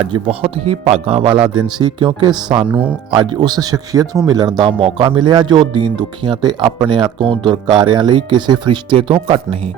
ਅੱਜ ਬਹੁਤ ਹੀ ਭਾਗਾਂ ਵਾਲਾ ਦਿਨ ਸੀ ਕਿਉਂਕਿ ਸਾਨੂੰ ਅੱਜ ਉਸ ਸ਼ਖਸੀਅਤ ਨੂੰ ਮਿਲਣ ਦਾ ਮੌਕਾ ਮਿਲਿਆ ਜੋ ਦੀਨ ਦੁਖੀਆਂ ਤੇ ਆਪਣਿਆਂ ਤੋਂ ਦੁਰਕਾਰਿਆਂ ਲਈ ਕਿਸੇ ਫਰਿਸ਼ਤੇ ਤੋਂ ਘੱਟ ਨਹੀਂ।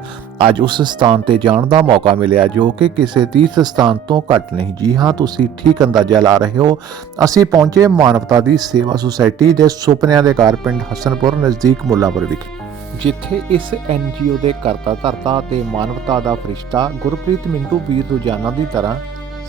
ਅੱਜ ਉਸ ਸਥਾਨ ਤੇ ਜਾਣ ਦਾ ਮੌਕਾ ਮਿਲਿਆ ਜੋ ਕਿ ਕਿਸੇ ਤੀਰਥ ਸਥਾਨ ਤੋਂ ਘੱਟ ਨਹੀਂ। ਜੀ ਹਾਂ, ਤੁਸੀਂ ਠੀਕ ਅੰਦਾਜ਼ਾ ਲਾ ਰਹੇ ਹੋ। ਅਸੀਂ ਪਹੁੰਚੇ ਮਾਨਵਤਾ ਦੀ ਸੇਵਾ ਸੁਸਾਇਟੀ ਦੇ ਸੁਪਨਿਆਂ ਦੇ ਘਰ ਪਿੰਡ ਹਸਨਪੁਰ, ਨਜ਼ਦੀਕ ਮੁੱਲਾਂਪੁਰ ਵਿਖੇ। ਜਿੱਥੇ ਇਸ ਐਨਜੀਓ ਦੇ ਕਰਤਾ ਧਰਤਾ ਤੇ ਮਾਨਵਤਾ ਦਾ ਫਰਿਸ਼ਤਾ ਗੁਰਪ੍ਰੀਤ ਮਿੰਟੂ ਵੀਰ ਰੋਜ਼ਾਨਾ ਦੀ ਤਰ੍ਹਾਂ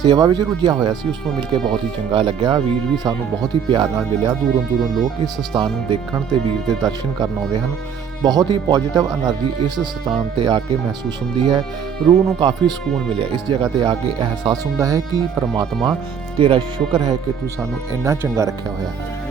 ਸੇਵਾ ਵਿੱਚ ਰੁੱਝਿਆ ਹੋਇਆ ਸੀ, ਉਸ ਨੂੰ ਮਿਲ ਕੇ ਬਹੁਤ ਹੀ ਚੰਗਾ ਲੱਗਿਆ। ਵੀਰ ਵੀ ਸਾਨੂੰ ਬਹੁਤ ਹੀ ਪਿਆਰ ਨਾਲ ਮਿਲਿਆ। ਦੂਰੋਂ ਦੂਰੋਂ ਲੋਕ ਇਸ ਸਥਾਨ ਨੂੰ ਦੇਖਣ ਤੇ ਵੀਰ ਦੇ ਦਰਸ਼ਨ ਕਰਨ ਆਉਂਦੇ ਹਨ। ਬਹੁਤ ਹੀ ਪੋਜ਼ਿਟਿਵ એનર્ਜੀ ਇਸ ਸਥਾਨ ਤੇ ਆ ਕੇ ਮਹਿਸੂਸ ਹੁੰਦੀ ਹੈ। ਰੂਹ ਨੂੰ ਕਾਫੀ ਸਕੂਨ ਮਿਲਿਆ। ਇਸ ਜਗ੍ਹਾ ਤੇ ਆ ਕੇ ਅਹਿਸਾਸ ਹੁੰਦਾ ਹੈ ਕਿ ਪ੍ਰਮਾਤਮਾ, ਤੇਰਾ ਸ਼ੁਕਰ ਹੈ ਕਿ ਤੂੰ ਸਾਨੂੰ ਇੰਨਾ ਚੰਗਾ ਰੱਖਿਆ ਹੋਇਆ। ਹੈ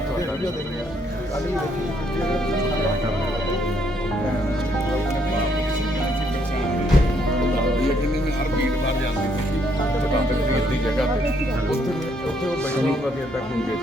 ਉੱਥੇ ਉੱਥੇ ਉਹ ਬੈਠਾ ਹੁੰਦਾ ਸੀ ਏਦਾਂ ਘੁੰਗੇ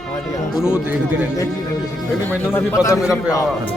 ਉਹਨੂੰ ਉਹ ਦੇਖਦੀ ਰਹਿੰਦੀ। ਕਹਿੰਦੀ ਮੈਨੂੰ ਨਹੀਂ ਪਤਾ ਮੇਰਾ ਪਿਆਰ।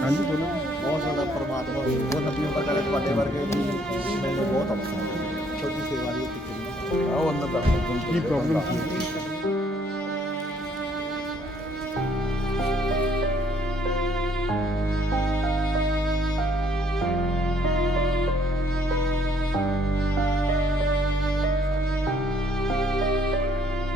ਹਾਂਜੀ। ਬੋਲੋ। ਬਹੁਤ ਸਾਡਾ ਪਰਮਾਤਮਾ ਬਹੁਤ ਨਬੀ ਉੱਪਰ ਕਰੇ ਤੁਹਾਡੇ ਵਰਗੇ ਮੈਨੂੰ ਬਹੁਤ ਅਫਸੋਸ ਛੋਟੀ ਸੇਵਾ ਦੀ ਕੀਤੀ ਆਓ ਅੰਦਰ ਦਾ ਕੀ ਪ੍ਰੋਬਲਮ ਸੀ?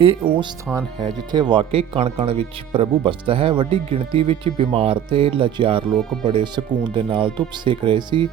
ਇਹ ਉਹ ਸਥਾਨ ਹੈ ਜਿੱਥੇ ਵਾਕਈ ਕਣ-ਕਣ ਵਿੱਚ ਪ੍ਰਭੂ ਬਸਦਾ ਹੈ। ਵੱਡੀ ਗਿਣਤੀ ਵਿੱਚ ਬਿਮਾਰ ਤੇ ਲਾਚਾਰ ਲੋਕ ਬੜੇ ਸਕੂਨ ਦੇ ਨਾਲ ਧੁੱਪ ਸੇਕ ਰਹੇ ਸੀ।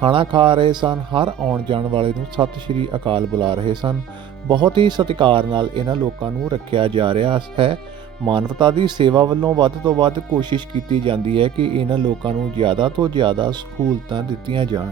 ਖਾਣਾ ਖਾ ਰਹੇ ਸਨ। ਹਰ ਆਉਣ ਜਾਣ ਵਾਲੇ ਨੂੰ ਸਤਿ ਸ਼੍ਰੀ ਅਕਾਲ ਬੁਲਾ ਰਹੇ ਸਨ। ਬਹੁਤ ਹੀ ਸਤਿਕਾਰ ਨਾਲ ਇਹਨਾਂ ਲੋਕਾਂ ਨੂੰ ਰੱਖਿਆ ਜਾ ਰਿਹਾ ਹੈ। ਮਾਨਵਤਾ ਦੀ ਸੇਵਾ ਵੱਲੋਂ ਵੱਧ ਤੋਂ ਵੱਧ ਕੋਸ਼ਿਸ਼ ਕੀਤੀ ਜਾਂਦੀ ਹੈ ਕਿ ਇਹਨਾਂ ਲੋਕਾਂ ਨੂੰ ਜ਼ਿਆਦਾ ਤੋਂ ਜ਼ਿਆਦਾ ਸਹੂਲਤਾਂ ਦਿੱਤੀਆਂ ਜਾਣ।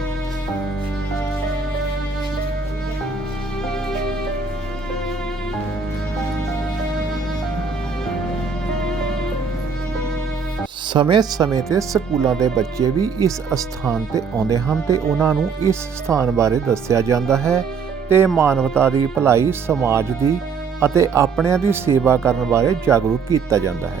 ਸਮੇਂ-ਸਮੇਂ ਤੇ ਸਕੂਲਾਂ ਦੇ ਬੱਚੇ ਵੀ ਇਸ ਅਸਥਾਨ ਤੇ ਆਉਂਦੇ ਹਨ ਤੇ ਉਹਨਾਂ ਨੂੰ ਇਸ ਸਥਾਨ ਬਾਰੇ ਦੱਸਿਆ ਜਾਂਦਾ ਹੈ ਤੇ ਮਾਨਵਤਾ ਦੀ ਭਲਾਈ, ਸਮਾਜ ਦੀ ਅਤੇ ਆਪਣਿਆਂ ਦੀ ਸੇਵਾ ਕਰਨ ਬਾਰੇ ਜਾਗਰੂਕ ਕੀਤਾ ਜਾਂਦਾ ਹੈ।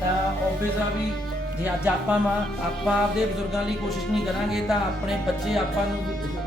ਤਾਂ ਆਫਿਸ ਆ ਵੀ ਜੇ ਅੱਜ ਆਪਾਂ ਮਾਂ, ਆਪਾਂ ਆਪਦੇ ਬਜ਼ੁਰਗਾਂ ਲਈ ਕੋਸ਼ਿਸ਼ ਨਹੀਂ ਕਰਾਂਗੇ ਤਾਂ ਆਪਣੇ ਬੱਚੇ ਆਪਾਂ ਨੂੰ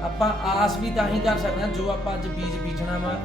ਆਪਾਂ ਆਸ ਵੀ ਤਾਂ ਹੀ ਕਰ ਸਕਦੇ ਹਾਂ, ਜੋ ਆਪਾਂ ਅੱਜ ਬੀਜ ਬੀਜਣਾ ਵਾ,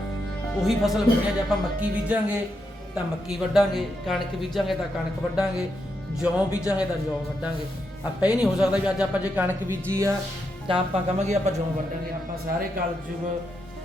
ਉਹੀ ਫਸਲ ਵੱਢਿਆ ਜੇ ਆਪਾਂ ਮੱਕੀ ਬੀਜਾਂਗੇ ਤਾਂ ਮੱਕੀ ਵੱਢਾਂਗੇ, ਕਣਕ ਬੀਜਾਂਗੇ ਤਾਂ ਕਣਕ ਵੱਢਾਂਗੇ ਜੌਂ ਬੀਜਾਂਗੇ ਤਾਂ ਜੌਂ ਵੱਢਾਂਗੇ। ਆਪਾਂ ਇਹ ਨਹੀਂ ਹੋ ਸਕਦਾ ਵੀ ਅੱਜ ਆਪਾਂ ਜੇ ਕਣਕ ਬੀਜੀ ਆ, ਤਾਂ ਆਪਾਂ ਕਹਾਂਗੇ ਆਪਾਂ ਜੌਂ ਵੱਢਾਂਗੇ। ਆਪਾਂ ਸਾਰੇ ਕਲਯੁਗ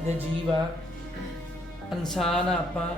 ਦੇ ਜੀਵ ਆ, ਇਨਸਾਨ ਆ ਆਪਾਂ,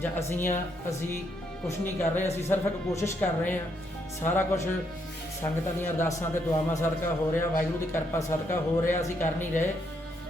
ਜਾਂ ਅਸੀਂ ਆ, ਅਸੀਂ ਕੁਝ ਨਹੀਂ ਕਰ ਰਹੇ, ਅਸੀਂ ਸਿਰਫ ਇੱਕ ਕੋਸ਼ਿਸ਼ ਕਰ ਰਹੇ ਆ। ਸਾਰਾ ਕੁਝ ਸੰਗਤਾਂ ਦੀਆਂ ਅਰਦਾਸਾਂ ਤੇ ਦੁਆਵਾਂ ਸਦਕਾ ਹੋ ਰਿਹਾ, ਵਾਹਿਗੁਰੂ ਦੀ ਕਿਰਪਾ ਸਦਕਾ ਹੋ ਰਿਹਾ, ਅਸੀਂ ਕਰ ਨਹੀਂ ਰਹੇ।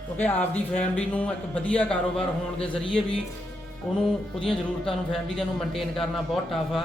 ਕਿਉਂਕਿ ਆਪਦੀ ਫੈਮਿਲੀ ਨੂੰ ਇੱਕ ਵਧੀਆ ਕਾਰੋਬਾਰ ਹੋਣ ਦੇ ਜ਼ਰੀਏ ਵੀ ਉਹਨੂੰ, ਉਹਦੀਆਂ ਜ਼ਰੂਰਤਾਂ ਨੂੰ, ਫੈਮਿਲੀ ਦੀਆਂ ਨੂੰ ਮੇਨਟੇਨ ਕਰਨਾ ਬਹੁਤ ਟਫ ਆ।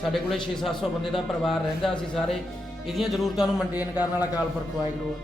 ਸਾਡੇ ਕੋਲੇ 6-700 ਬੰਦੇ ਦਾ ਪਰਿਵਾਰ ਰਹਿੰਦਾ, ਅਸੀਂ ਸਾਰੇ ਇਹਦੀਆਂ ਜ਼ਰੂਰਤਾਂ ਨੂੰ ਮੇਨਟੇਨ ਕਰਨ ਵਾਲਾ ਕਾਲ ਪੁਰਖ ਵਾਹਿਗੁਰੂ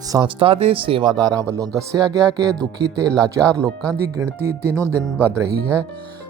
ਸੰਸਥਾ ਦੇ ਸੇਵਾਦਾਰਾਂ ਵੱਲੋਂ ਦੱਸਿਆ ਗਿਆ ਕਿ ਦੁਖੀ ਤੇ ਲਾਚਾਰ ਲੋਕਾਂ ਦੀ ਗਿਣਤੀ ਦਿਨੋਂ ਦਿਨ ਵੱਧ ਰਹੀ ਹੈ।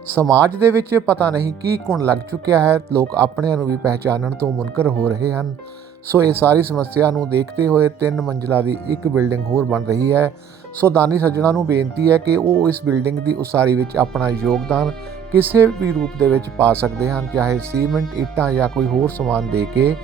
ਸਮਾਜ ਦੇ ਵਿੱਚ ਪਤਾ ਨਹੀਂ ਕੀ ਕੁਣ ਲੱਗ ਚੁੱਕਿਆ ਹੈ, ਲੋਕ ਆਪਣਿਆਂ ਨੂੰ ਵੀ ਪਹਿਚਾਨਣ ਤੋਂ ਮੁਨਕਰ ਹੋ ਰਹੇ ਹਨ। ਸੋ ਇਹ ਸਾਰੀ ਸਮੱਸਿਆ ਨੂੰ ਦੇਖਦੇ ਹੋਏ ਤਿੰਨ ਮੰਜ਼ਲਾ ਦੀ ਇੱਕ ਬਿਲਡਿੰਗ ਹੋਰ ਬਣ ਰਹੀ ਹੈ। ਸੋ ਦਾਨੀ ਸੱਜਣਾ ਨੂੰ ਬੇਨਤੀ ਹੈ ਕਿ ਉਹ ਇਸ ਬਿਲਡਿੰਗ ਦੀ ਉਸਾਰੀ ਵਿੱਚ ਆਪਣਾ ਯੋਗਦਾਨ ਕਿਸੇ ਵੀ ਰੂਪ ਦੇ ਵਿੱਚ ਪਾ ਸਕਦੇ ਹਨ, ਚਾਹੇ ਸੀਮੈਂਟ, ਇੱਟਾਂ ਜਾਂ ਕੋਈ ਹੋਰ ਸਮਾਨ ਦੇ ਕੇ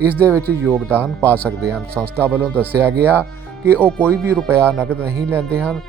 ਇਸ ਦੇ ਵਿੱਚ ਯੋਗਦਾਨ ਪਾ ਸਕਦੇ ਹਨ। ਸੰਸਥਾ ਵੱਲੋਂ ਦੱਸਿਆ ਗਿਆ ਕਿ ਉਹ ਕੋਈ ਵੀ ਰੁਪਇਆ ਨਕਦ ਨਹੀਂ ਲੈਂਦੇ ਹਨ,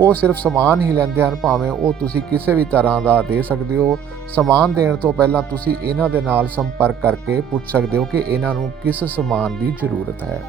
ਉਹ ਸਿਰਫ ਸਮਾਨ ਹੀ ਲੈਂਦੇ ਹਨ, ਭਾਵੇਂ ਉਹ ਤੁਸੀਂ ਕਿਸੇ ਵੀ ਤਰ੍ਹਾਂ ਦਾ ਦੇ ਸਕਦੇ ਹੋ। ਸਮਾਨ ਦੇਣ ਤੋਂ ਪਹਿਲਾਂ ਤੁਸੀਂ ਇਹਨਾਂ ਦੇ ਨਾਲ ਸੰਪਰਕ ਕਰਕੇ ਪੁੱਛ ਸਕਦੇ ਹੋ ਕਿ ਇਹਨਾਂ ਨੂੰ ਕਿਸ ਸਮਾਨ ਦੀ ਜ਼ਰੂਰਤ ਹੈ।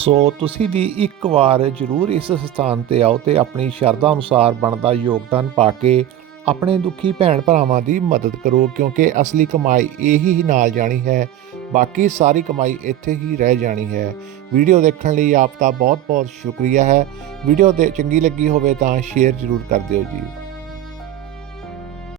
ਸੋ ਤੁਸੀਂ ਵੀ ਇੱਕ ਵਾਰ ਜ਼ਰੂਰ ਇਸ ਸਥਾਨ ਤੇ ਆਓ ਤੇ ਆਪਣੀ ਸ਼ਰਧਾ ਅਨੁਸਾਰ ਬਣਦਾ ਯੋਗਦਾਨ ਪਾ ਕੇ ਆਪਣੇ ਦੁਖੀ ਭੈਣ ਭਰਾਵਾਂ ਦੀ ਮਦਦ ਕਰੋ, ਕਿਉਂਕਿ ਅਸਲੀ ਕਮਾਈ ਇਹੀ ਹੀ ਨਾਲ ਜਾਣੀ ਹੈ, ਬਾਕੀ ਸਾਰੀ ਕਮਾਈ ਇੱਥੇ ਹੀ ਰਹਿ ਜਾਣੀ ਹੈ। ਵੀਡੀਓ ਦੇਖਣ ਲਈ ਆਪ ਦਾ ਬਹੁਤ ਬਹੁਤ ਸ਼ੁਕਰੀਆ ਹੈ। ਵੀਡੀਓ ਤੇ ਚੰਗੀ ਲੱਗੀ ਹੋਵੇ ਤਾਂ ਸ਼ੇਅਰ ਜ਼ਰੂਰ ਕਰ ਦਿਓ ਜੀ।